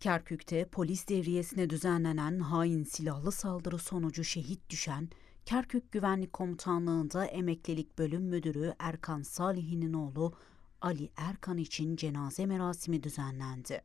Kerkük'te polis devriyesine düzenlenen hain silahlı saldırı sonucu şehit düşen Kerkük Güvenlik Komutanlığı'nda Emeklilik Bölüm Müdürü Erkan Salih'in oğlu Ali Erkan için cenaze merasimi düzenlendi.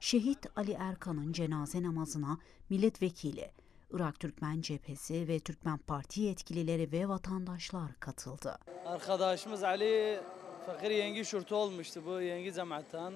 Şehit Ali Erkan'ın cenaze namazına milletvekili, Irak Türkmen Cephesi ve Türkmen Parti yetkilileri ve vatandaşlar katıldı. Arkadaşımız Ali fakir yengi şurtu olmuştu bu yengi cemaatten.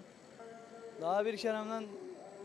Daha bir keremden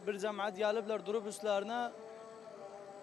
bir cemaat gelipler durup üstlerine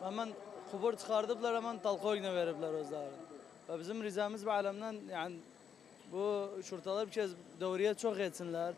hemen kubur çıkardılar hemen talkoyna veripler özlerine. Ve bizim ricamız bu alemden yani bu şurtalar bir kez devriye çok etsinler.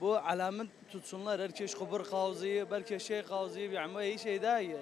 Bu alamet tutsunlar. Herkes kubur kavziyi, belki şey kavziyi ama iyi şey değil.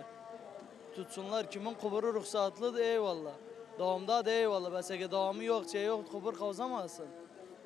Tutsunlar kimin kuburu ruhsatlı da eyvallah. Doğumda da eyvallah. Mesela devamı yok, şey yok, kubur kavzamazsın.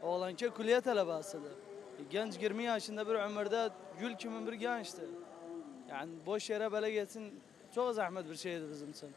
Oğlan ki külliye talebasıdır. Genç 20 yaşında bir ömürde gül kimin bir gençti. Yani boş yere böyle geçsin çok zahmet bir şeydi bizim için.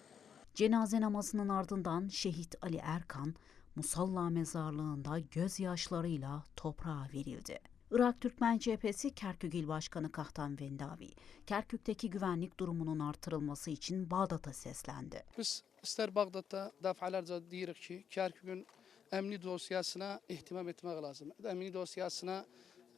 Cenaze namazının ardından şehit Ali Erkan, Musalla mezarlığında gözyaşlarıyla toprağa verildi. Irak Türkmen Cephesi Kerkük İl Başkanı Kahtan Vendavi, Kerkük'teki güvenlik durumunun artırılması için Bağdat'a seslendi. Biz ister Bağdat'ta defalarca diyoruz ki Kerkük'ün emni dosyasına ihtimam etmek lazım. Emni dosyasına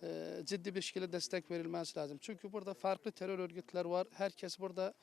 e, ciddi bir şekilde destek verilmesi lazım. Çünkü burada farklı terör örgütler var. Herkes burada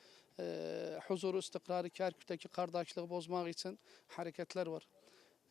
e, huzuru, istikrarı, Kerkük'teki kardeşliği bozmak için hareketler var.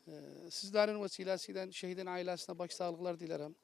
E, sizlerin vesilesiyle şehidin ailesine başsağlıklar dilerim.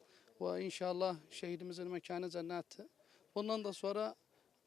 Ve inşallah şehidimizin mekanı cennetti. Bundan da sonra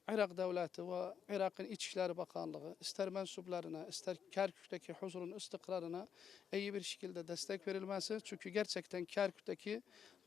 Irak devleti ve Irak'ın İçişleri Bakanlığı ister mensuplarına ister Kerkük'teki huzurun istikrarına iyi bir şekilde destek verilmesi. Çünkü gerçekten Kerkük'teki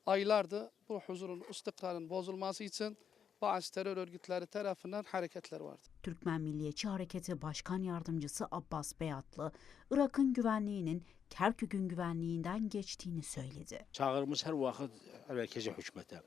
aylardır bu huzurun istikrarın bozulması için bazı terör örgütleri tarafından hareketler vardı. Türkmen Milliyetçi Hareketi Başkan Yardımcısı Abbas Beyatlı, Irak'ın güvenliğinin Kerkük'ün güvenliğinden geçtiğini söyledi. Çağrımız her vakit merkezi hükümete.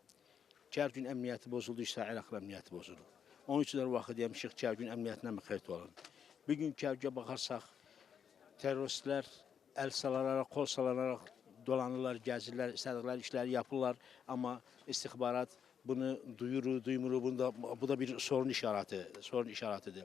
Kerkün emniyeti bozulduysa Irak emniyeti bozulur. Onun için her vakit demişik Kerkün emniyetine mükayet olun. Bir gün Kerkük'e bakarsak teröristler el salanarak, kol salanarak dolanırlar, gezirler, istedikleri işleri yapırlar ama istihbarat bunu duyurur, duymuru, bunda, bu da bir sorun işareti, sorun işaretidir.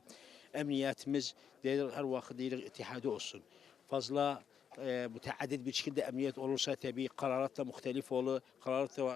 Emniyetimiz değil, her vakit değil, ittihadi olsun. Fazla e, müteaddit bir şekilde emniyet olursa tabii kararat da muhtelif olur. Kararat da e,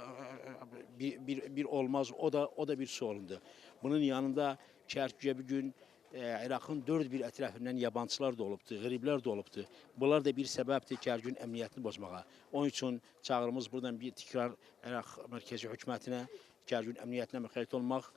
bir, bir, bir olmaz. O da o da bir sorundur. Bunun yanında Kerkük'e bir gün ə, İraqın dörd bir ətrəfindən yabancılar da olubdu, qəriblər də olubdu. Bunlar da bir səbəbdir ki, hər gün əmniyyətini bozmağa. Onun üçün çağırımız buradan bir təkrar İraq mərkəzi hökumətinə ki, hər gün əmniyyətinə müxəyyət olmaq